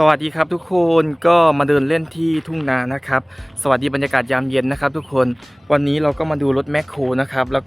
สวัสดีครับทุกคนก็มาเดินเล่นที่ทุ่งนานะครับ สวัสดีบรรยากาศยามเย็นนะครับ ทุกคนวันนี้เราก็มาดูรถแมคโครนะครับแล้ว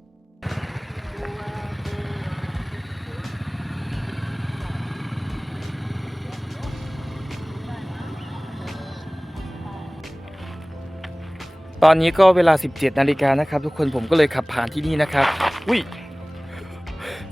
ตอนนี้ก็เวลา 17 นาฬิกานะครับ ทุกคนผมก็เลยขับผ่านที่นี่นะครับอุ้ย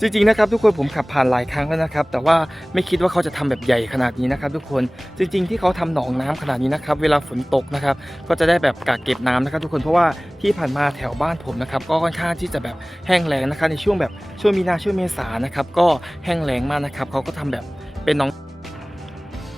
จริงๆนะครับทุกคนผมขับผ่านหลายครั้งแล้วนะครับ แต่ว่าไม่คิดว่าเขาจะทำแบบใหญ่ขนาดนี้นะครับ ทุกคนจริง ๆ ที่เขาทำหนองน้ำขนาดนี้นะครับ เวลาฝนตกนะครับ ก็จะได้แบบกักเก็บน้ำนะครับ ทุกคนเพราะว่าที่ผ่านมาแถวบ้านผมนะครับ ก็ค่อนข้างที่จะแบบแห้งแล้งนะครับในช่วงแบบช่วงมีนาช่วงเมษานะครับ ก็แห้งแล้งมากนะครับเขาก็ทำแบบเป็นหนอง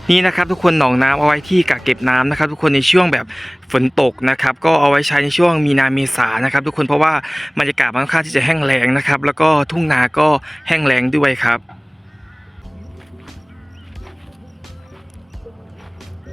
นี่นะครับทุกคนหนองน้ำเอาไว้ที่กักเก็บน้ำนะครับ ทุกคนในช่วงแบบฝนตกนะครับ ก็เอาไว้ใช้ในช่วงมีนาเมษานะครับ ทุกคนเพราะว่าบรรยากาศมันค่อนข้างที่จะแห้งแล้งนะครับ แล้วก็ทุ่งนาก็แห้งแล้งด้วยครับ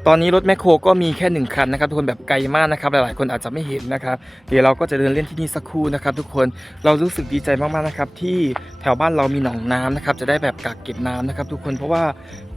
ตอนนี้รถแมคโครก็มีแค่หนึ่งคันนะครับทุกคนแบบไกลมากนะครับหลายๆ คนอาจจะไม่เห็นนะครับเดี๋ยวเราก็จะเดินเล่นที่นี่สักครู่นะครับ ทุกคนเรารู้สึกดีใจมากๆนะครับที่แถวบ้านเรามีหนองน้ำนะครับจะได้แบบกักเก็บน้ำนะครับ ทุกคนเพราะว่า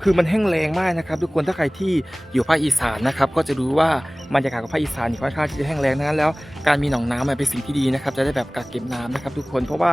คือมันแห้งแรงมากนะครับ ทุกคนถ้าใครที่อยู่ภาคอีสานนะครับก็จะรู้ว่าบรรยากาศของภาคอีสานค่อนข้างที่จะแห้งแล้งนั้นแล้วการมีหนองน้ำมันเป็นสิ่งที่ดีนะครับ จะได้แบบกักเก็บน้ำนะครับ ทุกคนเพราะว่า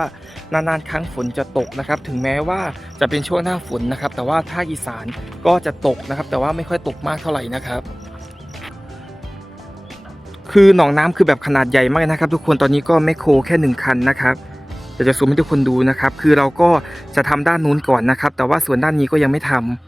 นานๆครั้งฝนจะตกนะครับ ถึงแม้ว่าจะเป็นช่วงหน้าฝนนะครับ แต่ว่าภาคอีสานก็จะตกนะครับ แต่ว่าไม่ค่อยตกมากเท่าไหร่นะครับ คือหนองน้ำคือแบบขนาดใหญ่มากนะครับ ทุกคนตอนนี้ก็แมคโครแค่หนึ่งคันนะครับเดี๋ยวจะซูมให้ทุกคนดูนะครับ คือเราก็จะทำด้านนู้นก่อนนะครับ แต่ว่าส่วนด้านนี้ก็ยังไม่ทำ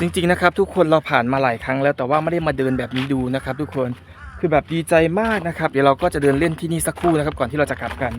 จริงๆนะครับทุกคนเราผ่านมาหลายครั้งแล้วแต่ว่าไม่ได้มาเดินแบบนี้ดูนะครับ ทุกคนคือแบบดีใจมากนะครับ เดี๋ยวเราก็จะเดินเล่นที่นี่สักครู่นะครับ ก่อนที่เราจะกลับกัน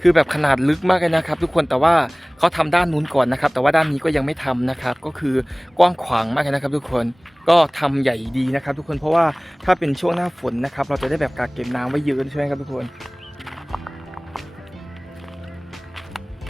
คือแบบขนาดลึกมากเลยนะครับ ทุกคนแต่ว่าเขาทำด้านนู้นก่อนนะครับ แต่ว่าด้านนี้ก็ยังไม่ทำนะครับ ก็คือกว้างขวางมากเลยนะครับ ทุกคนก็ทำใหญ่ดีนะครับ ทุกคนเพราะว่าถ้าเป็นช่วงหน้าฝนนะครับ เราจะได้แบบกักเก็บน้ำไว้เยอะใช่ไหมครับทุกคน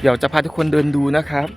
เดี๋ยวจะพาทุกคนเดินดูนะครับ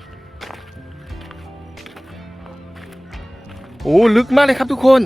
อ้ลึกมากเลยครับทุกคน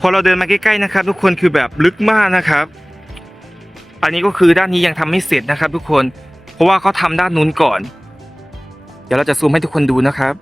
พอเราเดินมาใกล้ๆนะครับ ทุกคนคือแบบลึกมากนะครับ อันนี้ก็คือด้านนี้ยังทำไม่เสร็จนะครับ ทุกคน เพราะว่าเขาทำด้านนู้นก่อน เดี๋ยวเราจะซูมให้ทุกคนดูนะครับ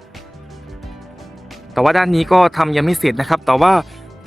แต่ว่าด้านนี้ก็ทำยังไม่เสร็จนะครับ แต่ว่า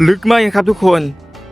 ลึกมากนะครับ ทุกคน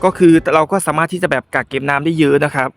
ก็คือเราก็สามารถที่จะแบบกักเก็บน้ำได้เยอะนะครับ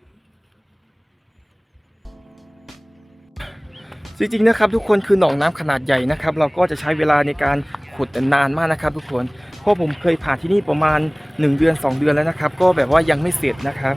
จริงๆนะครับทุกคนคือหนองน้ำขนาดใหญ่นะครับเราก็จะใช้เวลาในการขุดนานมากนะครับ ทุกคนเพราะผมเคยผ่านที่นี่ประมาณ 1 เดือน 2 เดือนแล้วนะครับ ก็แบบว่ายังไม่เสร็จนะครับ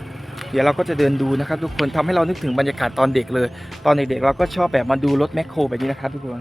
เดี๋ยวเราก็จะเดินดูนะครับ ทุกคนทำให้เรานึกถึงบรรยากาศตอนเด็กเลย ตอนเด็กๆเราก็ชอบแบบมาดูรถแมคโครแบบนี้นะครับ ทุกคน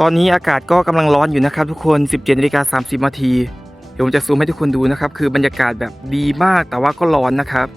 ตอนนี้อากาศก็กำลังร้อนอยู่นะครับ ทุกคน 17นาฬิกา30นาทีเดี๋ยวผมจะซูมให้ทุกคนดูนะครับ คือบรรยากาศแบบดีมากแต่ว่าก็ร้อนนะครับ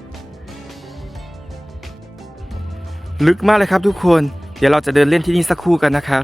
ลึกมากเลยครับทุกคน เดี๋ยวเราจะเดินเล่นที่นี่สักครู่กันนะครับ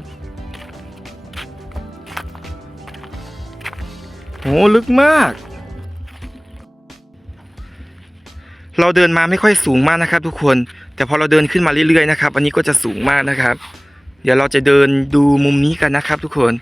โหลึกมาก เราเดินมาไม่ค่อยสูงมากนะครับ ทุกคน แต่พอเราเดินขึ้นมาเรื่อยๆนะครับอันนี้ก็จะสูงมากนะครับ เดี๋ยวเราจะเดินดูมุมนี้กันนะครับ ทุกคน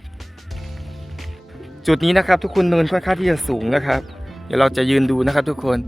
จุดนี้นะครับ ทุกคนเนินค่อนข้างที่จะสูงนะครับ เดี๋ยวเราจะยืนดูนะครับ ทุกคน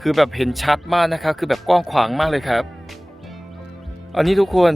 คือแบบเห็นชัดมากนะครับ คือแบบกว้างขวางมากเลยครับ อันนี้ทุกคน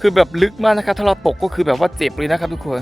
คือแบบลึกมากนะครับ ถ้าเราตกก็คือแบบว่าเจ็บเลยนะครับ ทุกคน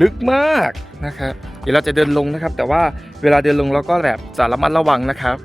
ลึกมากนะครับเดี๋ยวเราจะเดินลงนะครับ แต่ว่าเวลาเดินลงเราก็แบบจะระมัดระวังนะครับ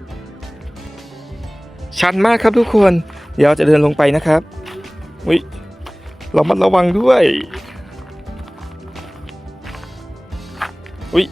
ชันมากครับทุกคน เดี๋ยวจะเดินลงไปนะครับวิระมัดระวังด้วยวิ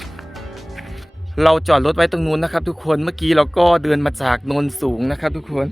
เราจอดรถไว้ตรงนู้นนะครับ ทุกคนเมื่อกี้เราก็เดินมาจากโนนสูงนะครับ ทุกคน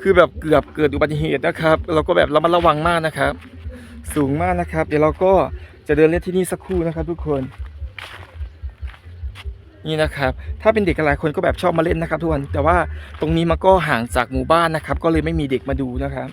คือแบบเกือบเกิดอุบัติเหตุนะครับ เราก็แบบระมัดระวังมากนะครับ สูงมากนะครับ เดี๋ยวเราก็จะเดินเล่นที่นี่สักครู่นะครับ ทุกคน นี่นะครับ ถ้าเป็นเด็กหลายคนก็แบบชอบมาเล่นนะครับทุกคนแต่ว่าตรงนี้มันก็ห่างจากหมู่บ้านนะครับ ก็เลยไม่มีเด็กมาดูนะครับ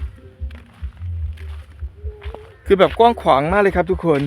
คือแบบกว้างขวางมากเลยครับทุกคน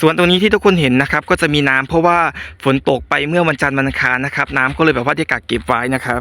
ส่วนตรงนี้ที่ทุกคนเห็นนะครับ ก็จะมีน้ำเพราะว่าฝนตกไปเมื่อวันจันทร์วันอังคารนะครับ น้ำก็เลยแบบว่าได้กักเก็บไว้นะครับ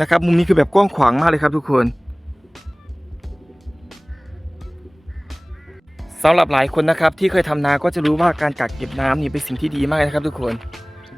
นะครับ มุมนี้คือแบบกว้างขวางมากเลยครับทุกคนสำหรับหลายคนนะครับที่เคยทำนาก็จะรู้ว่าการกักเก็บน้ำนี่เป็นสิ่งที่ดีมากนะครับ ทุกคน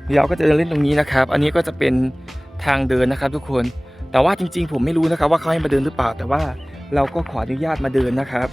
เดี๋ยวเราก็จะเดินเล่นตรงนี้นะครับ อันนี้ก็จะเป็นทางเดินนะครับ ทุกคน แต่ว่าจริง ๆ ผมไม่รู้นะครับว่าเขาให้มาเดินหรือเปล่า แต่ว่าเราก็ขออนุญาตมาเดินนะครับ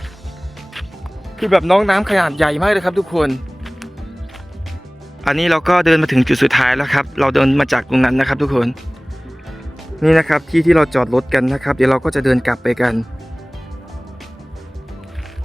คือแบบน้องน้ำขนาดใหญ่มากเลยครับ ทุกคน อันนี้เราก็เดินมาถึงจุดสุดท้ายแล้วครับ เราเดินมาจากตรงนั้นนะครับ ทุกคน นี่นะครับที่ที่เราจอดรถกันนะครับ เดี๋ยวเราก็จะเดินกลับไปกัน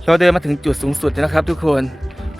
เราเดินมาถึงจุดสูงสุดแล้วนะครับ ทุกคน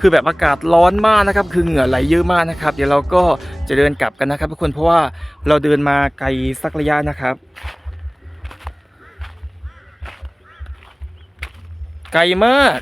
คือแบบอากาศร้อนมากนะครับ คือเหงื่อไหลเยอะมากนะครับ เดี๋ยวเราก็จะเดินกลับกันนะครับ ทุกคนเพราะว่าเราเดินมาไกลสักระยะนะครับ ไกลมาก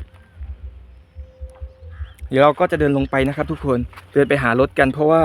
เดี๋ยวเราก็จะเดินลงไปนะครับ ทุกคนเดินไปหารถกัน เพราะว่า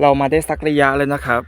เรามาได้สักระยะแล้วนะครับ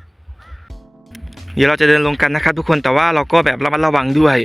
เดี๋ยวเราจะเดินลงกันนะครับ ทุกคนแต่ว่าเราก็แบบระมัดระวังด้วย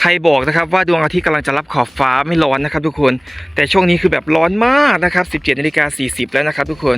ใครบอกนะครับว่าดวงอาทิตย์กำลังจะรับขอบฟ้าไม่ร้อนนะครับ ทุกคน แต่ช่วงนี้คือแบบร้อนมากนะครับ 17นาฬิกา40 แล้วนะครับ ทุกคน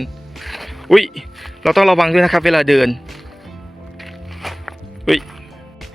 อุ้ยเราต้องระวังด้วยนะครับ เวลาเดินอุ้ย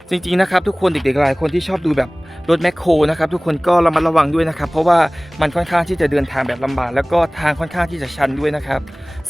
จริงๆนะครับ ทุกคนเด็กๆหลายคนที่ชอบดูแบบ รถแมคโครนะครับทุกคนก็ระมัดระวังด้วยนะครับ เพราะว่ามันค่อนข้างที่จะเดินทางแบบลำบากแล้วก็ทางค่อนข้างที่จะชันด้วยนะครับ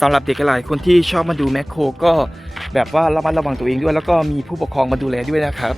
สำหรับเด็กหลายคนที่ชอบมาดูแมคโครก็แบบว่าระมัดระวังตัวเองด้วย แล้วก็มีผู้ปกครองมาดูแลด้วยนะครับ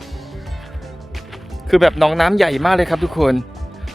คือแบบน้องน้ำใหญ่มากเลยครับทุกคน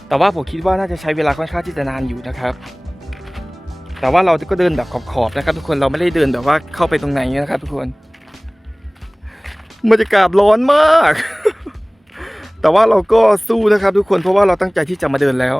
แต่ว่าผมคิดว่าน่าจะใช้เวลาค่อนข้างที่จะนานอยู่นะครับแต่ว่าเราก็เดินแบบขอบๆนะครับ ทุกคนเราไม่ได้เดินแบบว่าเข้าไปตรงไหนนะครับ ทุกคนบรรยากาศร้อนมาก แต่ว่าเราก็สู้นะครับทุกคนเพราะว่าเราตั้งใจที่จะมาเดินแล้ว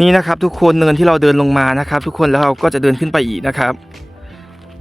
นี่นะครับทุกคนเนินที่เราเดินลงมานะครับ ทุกคนแล้วเราก็จะเดินขึ้นไปอีกนะครับ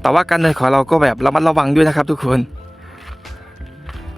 แต่ว่าการเดินของเราก็แบบระมัดระวังด้วยนะครับ ทุกคน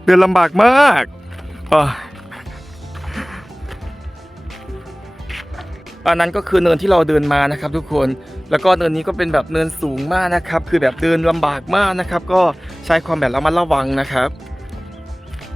เดินลำบากมากอะอันนั้นก็คือเนินที่เราเดินมานะครับ ทุกคน แล้วก็เนินนี้ก็เป็นแบบเนินสูงมากนะครับ คือแบบเดินลำบากมากนะครับ ก็ใช้ความแบบระมัดระวังนะครับ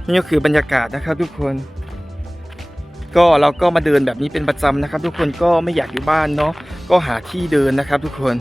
นี่ก็คือบรรยากาศนะครับทุกคน ก็เราก็มาเดินแบบนี้เป็นประจำนะครับ ทุกคนก็ไม่อยากอยู่บ้านเนาะก็หาที่เดินนะครับ ทุกคน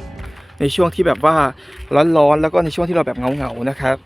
ในช่วงที่แบบว่าร้อนๆแล้วก็ในช่วงที่เราแบบเหงาๆนะครับ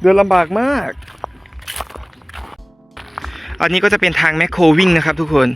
เดินลำบากมาก อันนี้ก็จะเป็นทางแมคโครวิ่งนะครับ ทุกคน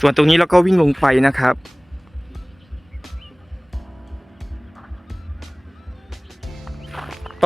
ส่วนตรงนี้เราก็วิ่งลงไปนะครับ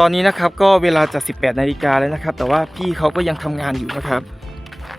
ตอนนี้นะครับก็เวลาจะ 18นาฬิกาแล้วนะครับ แต่ว่าพี่เขาก็ยังทำงานอยู่นะครับ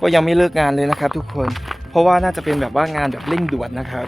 ก็ยังไม่เลิกงานเลยนะครับ ทุกคนเพราะว่าน่าจะเป็นแบบว่างานแบบเร่งด่วนนะครับ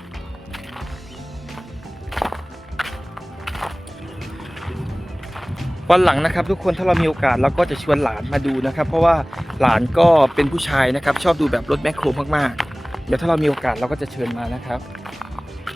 วันหลังนะครับ ทุกคนถ้าเรามีโอกาสเราก็จะชวนหลานมาดูนะครับ เพราะว่าหลานก็เป็นผู้ชายนะครับ ชอบดูแบบรถแมคโครมากๆ เดี๋ยวถ้าเรามีโอกาสเราก็จะเชิญมานะครับ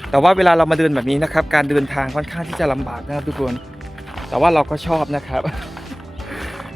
แต่ว่าเวลาเรามาเดินแบบนี้นะครับ การเดินทางค่อนข้างที่จะลำบากนะครับทุกคน แต่ว่าเราก็ชอบนะครับ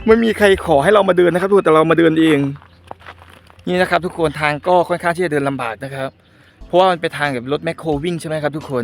ไม่มีใครขอให้เรามาเดินนะครับทุกคนแต่เรามาเดินเอง นี่นะครับทุกคนทางก็ค่อนข้างที่จะเดินลำบากนะครับ เพราะว่ามันเป็นทางแบบรถแมคโครวิ่งใช่ไหมครับ ทุกคน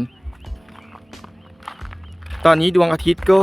ตอนนี้ดวงอาทิตย์ก็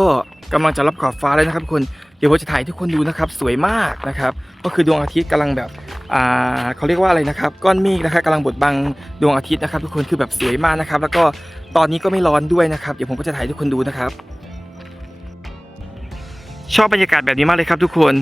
กำลังจะรับขอบฟ้าแล้วนะครับทุกคนเดี๋ยวผมจะถ่ายให้ทุกคนดูนะครับ สวยมากนะครับ ก็คือดวงอาทิตย์กำลังแบบอ่าเขาเรียกว่าอะไรนะครับ ก้อนเมฆนะครับกำลังบดบังดวงอาทิตย์นะครับ ทุกคนคือแบบสวยมากนะครับ แล้วก็ตอนนี้ก็ไม่ร้อนด้วยนะครับ เดี๋ยวผมก็จะถ่ายให้ทุกคนดูนะครับ ชอบบรรยากาศแบบนี้มากเลยครับทุกคน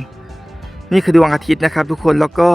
นี่คือดวงอาทิตย์นะครับ ทุกคนแล้วก็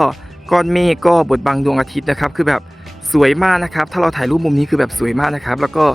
ก้อนเมฆก็บดบังดวงอาทิตย์นะครับ คือแบบสวยมากนะครับ ถ้าเราถ่ายรูปมุมนี้คือแบบสวยมากนะครับ แล้วก็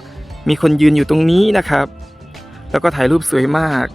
มีคนยืนอยู่ตรงนี้นะครับ แล้วก็ถ่ายรูปสวยมาก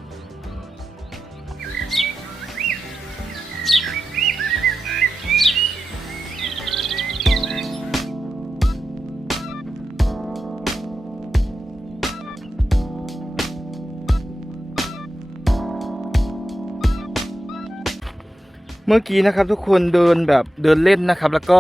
เมื่อกี้นะครับทุกคนเดินแบบเดินเล่นนะครับ แล้วก็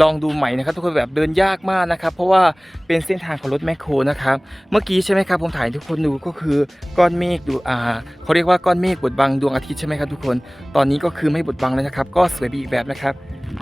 ลองดูใหม่นะครับ ทุกคนแบบเดินยากมากนะครับ เพราะว่าเป็นเส้นทางของรถแมคโครนะครับเมื่อกี้ใช่ไหมครับผมถ่ายทุกคนดูก็คือก้อนเมฆดูอ่าเขาเรียกว่าก้อนเมฆบดบังดวงอาทิตย์ใช่ไหมครับทุกคนตอนนี้ก็คือไม่บดบังแล้วนะครับ ก็สวยไปอีกแบบนะครับ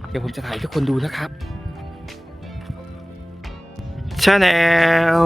เดี๋ยวผมจะถ่ายทุกคนดูนะครับชาแนล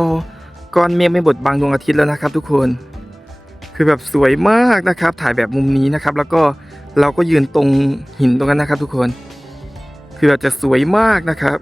ก้อนเมฆไม่บดบังดวงอาทิตย์แล้วนะครับ ทุกคน คือแบบสวยมากนะครับ ถ่ายแบบมุมนี้นะครับ แล้วก็เราก็ยืนตรงหินตรงนั้นนะครับ ทุกคน คือแบบจะสวยมากนะครับ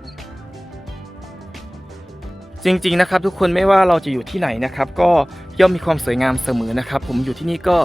จริงๆนะครับ ทุกคนไม่ว่าเราจะอยู่ที่ไหนนะครับ ก็ย่อมมีความสวยงามเสมอนะครับ ผมอยู่ที่นี่ก็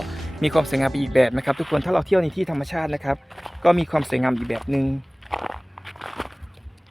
มีความสวยงามไปอีกแบบนะครับ ทุกคนถ้าเราเที่ยวในที่ธรรมชาตินะครับ ก็มีความสวยงามอีกแบบหนึ่ง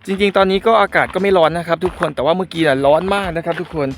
จริงๆ ตอนนี้ก็อากาศก็ไม่ร้อนนะครับ ทุกคนแต่ว่าเมื่อกี้น่ะร้อนมากนะครับ ทุกคน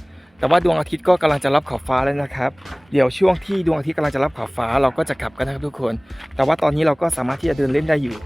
แต่ว่าดวงอาทิตย์ก็กำลังจะรับขอบฟ้าแล้วนะครับ เดี๋ยวช่วงที่ดวงอาทิตย์กำลังจะรับขอบฟ้าเราก็จะกลับกันนะครับทุกคน แต่ว่าตอนนี้เราก็สามารถที่จะเดินเล่นได้อยู่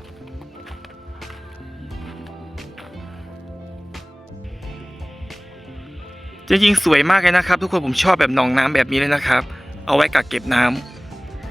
จริงๆสวยมากเลยนะครับ ทุกคนผมชอบแบบหนองน้ำแบบนี้เลยนะครับ เอาไว้กักเก็บน้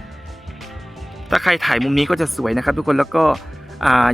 ำถ้าใครถ่ายมุมนี้ก็จะสวยนะครับ ทุกคนแล้วก็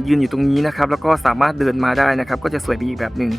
ยืนอยู่ตรงนี้นะครับ แล้วก็สามารถเดินมาได้นะครับ ก็จะสวยไปอีกแบบหนึ่ง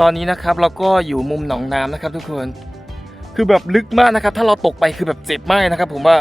ตอนนี้นะครับเราก็อยู่มุมหนองน้ำนะครับทุกคน คือแบบลึกมากนะครับ ถ้าเราตกไปคือแบบเจ็บมากนะครับ ผมว่า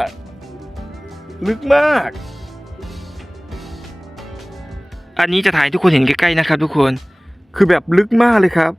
ลึกมาก อันนี้จะถ่ายทุกคนเห็นใกล้ๆนะครับ ทุกคน คือแบบลึกมากเลยครับ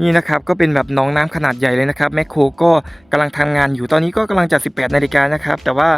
นี่นะครับก็เป็นแบบหนองน้ำขนาดใหญ่เลยนะครับแมคโครก็กำลังทำงานอยู่ตอนนี้ก็กำลังจะ 18นาฬิกานะครับ แต่ว่า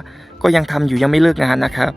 ก็ยังทำอยู่ยังไม่เลิกงานนะครับ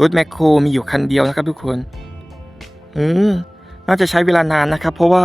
รถแมคโครมีอยู่คันเดียวนะครับ ทุกคน อืม น่าจะใช้เวลานานนะครับ เพราะว่า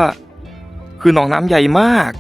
คือหนองน้ำใหญ่มาก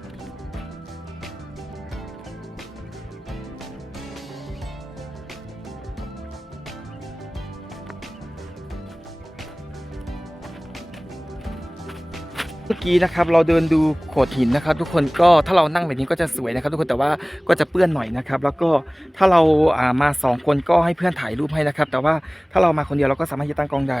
เมื่อกี้นะครับเราเดินดูโขดหินนะครับ ทุกคนก็ถ้าเรานั่งแบบนี้ก็จะสวยนะครับ ทุกคนแต่ว่าก็จะเปื้อนหน่อยนะครับ แล้วก็ถ้าเราอ่ามาสองคนก็ให้เพื่อนถ่ายรูปให้นะครับ แต่ว่าถ้าเรามาคนเดียวเราก็สามารถจะตั้งกล้องได้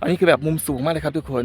อันนี้คือแบบมุมสูงมากเลยครับ ทุกคน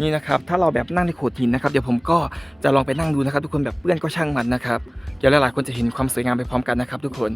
นี่นะครับ ถ้าเราแบบนั่งในโขดหินนะครับ เดี๋ยวผมก็จะลองไปนั่งดูนะครับ ทุกคนแบบเปื้อนก็ช่างมันนะครับเดี๋ยวหลายๆคนจะเห็นความสวยงามไปพร้อมกันนะครับ ทุกคน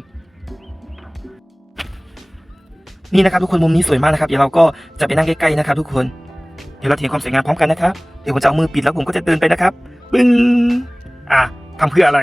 นี่นะครับทุกคนมุมนี้สวยมากนะครับ เดี๋ยวเราก็จะไปนั่งใกล้ๆนะครับ ทุกคน เดี๋ยวเราเห็นความสวยงามพร้อมกันนะครับ เดี๋ยวผมจะเอามือปิดแล้วผมก็จะเดินไปนะครับปึ้งอะทำเพื่ออะไร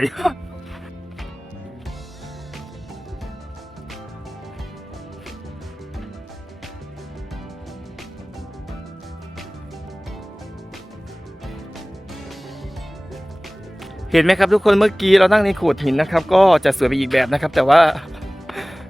เห็นไหมครับทุกคนเมื่อกี้เรานั่งในโขดหินนะครับ ก็จะสวยไปอีกแบบนะครับ แต่ว่า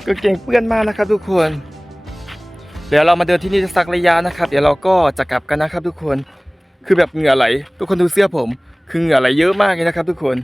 ก็เก่งเปื้อนมากนะครับทุกคน เดี๋ยวเรามาเดินที่นี่สักระยะนะครับ เดี๋ยวเราก็จะกลับกันนะครับทุกคน คือแบบเหงื่อไหล ทุกคนดูเสื้อผม คือเหงื่อไหลเยอะมากเลยนะครับ ทุกคน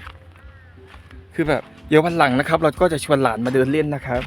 คือแบบเดี๋ยววันหลังนะครับ เราก็จะชวนหลานมาเดินเล่นนะครับ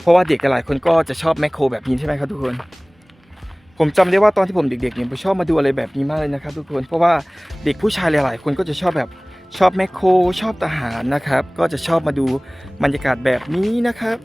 เพราะว่าเด็กหลายคนก็จะชอบแมคโครแบบนี้ใช่ไหมครับทุกคน ผมจำได้ว่าตอนที่ผมเด็กๆเนี่ยผมชอบมาดูอะไรแบบนี้มากเลยนะครับ ทุกคน เพราะว่าเด็กผู้ชายหลายๆ คนก็จะชอบแบบชอบแมคโครชอบทหารนะครับ ก็จะชอบมาดูบรรยากาศแบบนี้นะครับ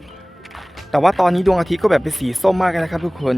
แต่ว่าตอนนี้ดวงอาทิตย์ก็แบบเป็นสีส้มมากเลยนะครับ ทุกคน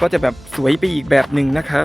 ก็จะแบบสวยไปอีกแบบหนึ่งนะครับ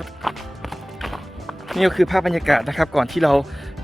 นี่ก็คือภาพบรรยากาศนะครับ ก่อนที่เรา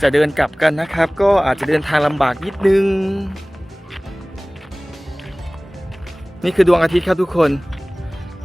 จะเดินกลับกันนะครับ ก็อาจจะเดินทางลำบากนิดนึง นี่คือดวงอาทิตย์ครับทุกคน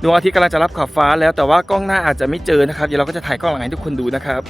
ดวงอาทิตย์กำลังจะรับขอบฟ้าแล้วแต่ว่ากล้องหน้าอาจจะไม่เจอนะครับเดี๋ยวเราก็จะถ่ายกล้องหลังให้ทุกคนดูนะครับ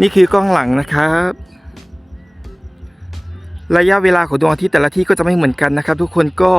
นี่คือกล้องหลังนะครับ ระยะเวลาของดวงอาทิตย์แต่ละที่ก็จะไม่เหมือนกันนะครับ ทุกคนก็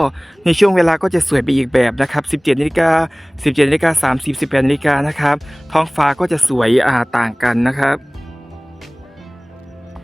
ในช่วงเวลาก็จะสวยไปอีกแบบนะครับ 17นาฬิกา 17นาฬิกา30 18นาฬิกานะครับ ท้องฟ้าก็จะสวยอ่าต่างกันนะครับ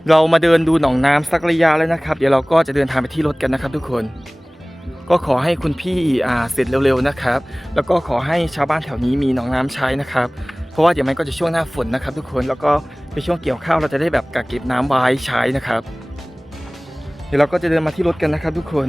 เรามาเดินดูหนองน้ำสักระยะแล้วนะครับ เดี๋ยวเราก็จะเดินทางไปที่รถกันนะครับ ทุกคน ก็ขอให้คุณพี่อ่าเสร็จเร็วๆนะครับ แล้วก็ขอให้ชาวบ้านแถวนี้มีหนองน้ำใช้นะครับเพราะว่าเดี๋ยวมันก็จะช่วงหน้าฝนนะครับ ทุกคนแล้วก็เป็นช่วงเกี่ยวข้าวเราจะได้แบบกักเก็บน้ำไว้ใช้นะครับ เดี๋ยวเราก็จะเดินมาที่รถกันนะครับทุกคน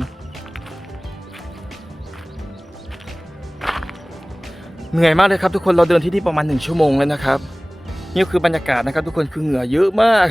เหนื่อยมากเลยครับทุกคนเราเดินที่นี่ประมาณหนึ่งชั่วโมงแล้วนะครับ นี่คือบรรยากาศนะครับ ทุกคนคือเหงื่อเยอะมาก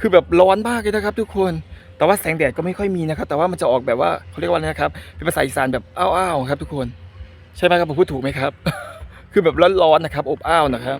คือแบบร้อนมากเลยนะครับ ทุกคน แต่ว่าแสงแดดก็ไม่ค่อยมีนะครับ แต่ว่ามันจะออกแบบว่าเขาเรียกว่าอะไรนะครับ เป็นภาษาอีสานแบบอ้าวๆครับ ทุกคน ใช่ไหมครับผมพูดถูกไหมครับ คือแบบร้อนๆนะครับ อบอ้าวนะครับ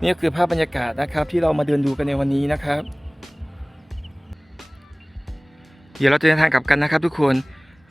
นี่ก็คือภาพบรรยากาศนะครับ ที่เรามาเดินดูกันในวันนี้นะครับ เดี๋ยวเราจะเดินทางกลับกันนะครับ ทุกคน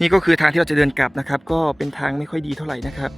นี่ก็คือทางที่เราจะเดินกลับนะครับ ก็เป็นทางไม่ค่อยดีเท่าไหร่นะครับ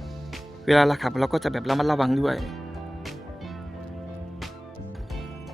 เวลาเราขับเราก็จะแบบระมัดระวังด้วย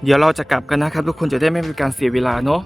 เดี๋ยวเราจะกลับกันนะครับ ทุกคนจะได้ไม่เป็นการเสียเวลาเนาะ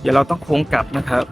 เดี๋ยวเราต้องโค้งกลับนะครับ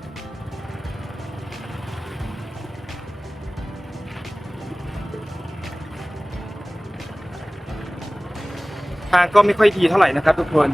ทางก็ไม่ค่อยดีเท่าไหร่นะครับ ทุกคน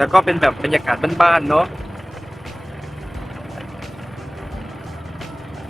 แต่ก็เป็นแบบบรรยากาศบ้านๆเนาะ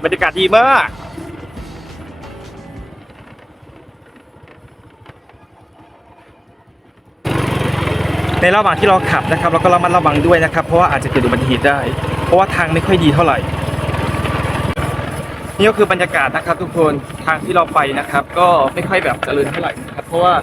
บรรยากาศดีมากในระหว่างที่เราขับนะครับเราก็ระมัดระวังด้วยนะครับ เพราะว่าอาจจะเกิดอุบัติเหตุได้ เพราะว่าทางไม่ค่อยดีเท่าไหร่ นี่ก็คือบรรยากาศนะครับ ทุกคนทางที่เราไปนะครับ ก็ไม่ค่อยแบบเจริญเท่าไหร่นะครับเพราะว่า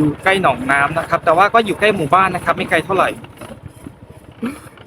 อยู่ใกล้หนองน้ำนะครับ แต่ว่าก็อยู่ใกล้หมู่บ้านนะครับ ไม่ไกลเท่าไหร่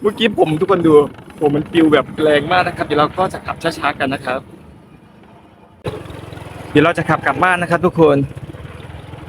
เมื่อกี้ผมทุกคนดู ผมมันปิวแบบแรงมากนะครับ เดี๋ยวเราก็จะขับช้าๆกันนะครับ เดี๋ยวเราจะขับกลับบ้านนะครับ ทุกคน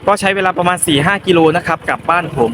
ก็ใช้เวลาประมาณ4-5กิโลนะครับกลับบ้านผม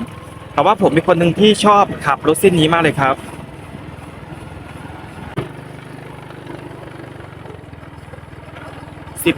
แต่ว่าผมเป็นคนหนึ่งที่ชอบขับรถเส้นนี้มากเลยครับ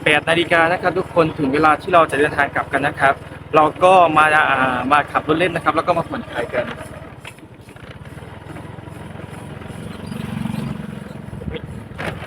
18นาฬิกานะครับทุกคนถึงเวลาที่เราจะเดินทางกลับกันนะครับ เราก็มาามาขับรถเล่นนะครับ แล้วก็มาผ่อนคลายกัน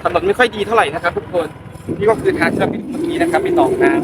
ถนนไม่ค่อยดีเท่าไหร่นะครับ ทุกคนนี่ก็คือทางที่เราไปเมื่อกี้นะครับเป็นหนองน้ำ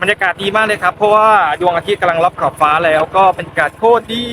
บรรยากาศดีมากเลยครับ เพราะว่าดวงอาทิตย์กำลังรับขอบฟ้าแล้วก็บรรยากาศโคตรดี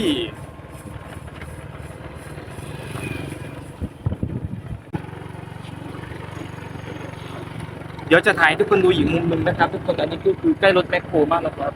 เดี๋ยวจะถ่ายให้ทุกคนดูอีกมุมหนึ่งนะครับ ทุกคนอันนี้ก็คือใกล้รถแมคโครมากแล้วครับ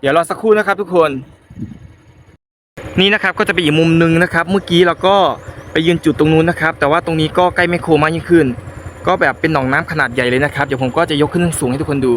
เดี๋ยวรอสักครู่นะครับ ทุกคน นี่นะครับก็จะเป็นอีกมุมหนึ่งนะครับ เมื่อกี้เราก็ไปยืนจุดตรงนู้นนะครับ แต่ว่าตรงนี้ก็ใกล้แมคโครมากยิ่งขึ้น ก็แบบเป็นหนองน้ำขนาดใหญ่เลยนะครับ เดี๋ยวผมก็จะยกขึ้นสูงให้ทุกคนดู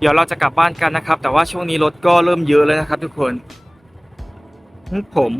เดี๋ยวเราจะกลับบ้านกันนะครับ แต่ว่าช่วงนี้รถก็เริ่มเยอะแล้วนะครับ ทุกคนผม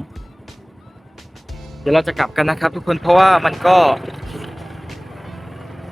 เดี๋ยวเราจะกลับกันนะครับ ทุกคนเพราะว่ามันก็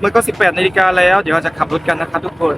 มันก็18นาฬิกาแล้ว เดี๋ยวเราจะขับรถกันนะครับ ทุกคน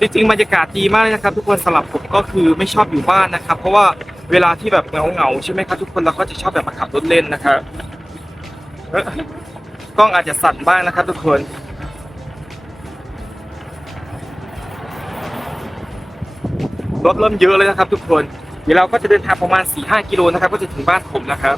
จริงๆบรรยากาศดีมากเลยนะครับ ทุกคนสำหรับผมก็คือไม่ชอบอยู่บ้านนะครับ เพราะว่าเวลาที่แบบเหงาๆใช่ไหมครับทุกคนเราก็จะชอบแบบมาขับรถเล่นนะครับกล้องอาจจะสั่นบ้างนะครับ ทุกคน รถเริ่มเยอะเลยนะครับ ทุกคนเดี๋ยวเราก็จะเดินทางประมาณ 4-5 กิโลนะครับ ก็จะถึงบ้านผมนะครับ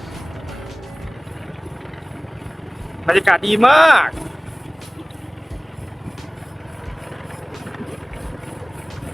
บรรยากาศดีมาก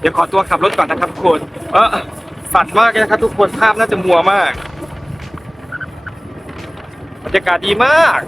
เดี๋ยวขอตัวขับรถก่อนนะครับทุกคนเออสั่นมากเลยนะครับ ทุกคนภาพน่าจะมัวมากบรรยากาศดีมาก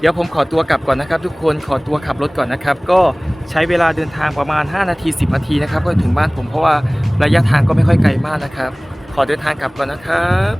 เดี๋ยวผมขอตัวกลับก่อนนะครับ ทุกคนขอตัวขับรถก่อนนะครับ ก็ ใช้เวลาเดินทางประมาณ 5 นาที 10 นาทีนะครับก็ถึงบ้านผมเพราะว่าระยะทางก็ไม่ค่อยไกลมากนะครับ ขอเดินทางกลับก่อนนะครับ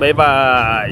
บ๊ายบาย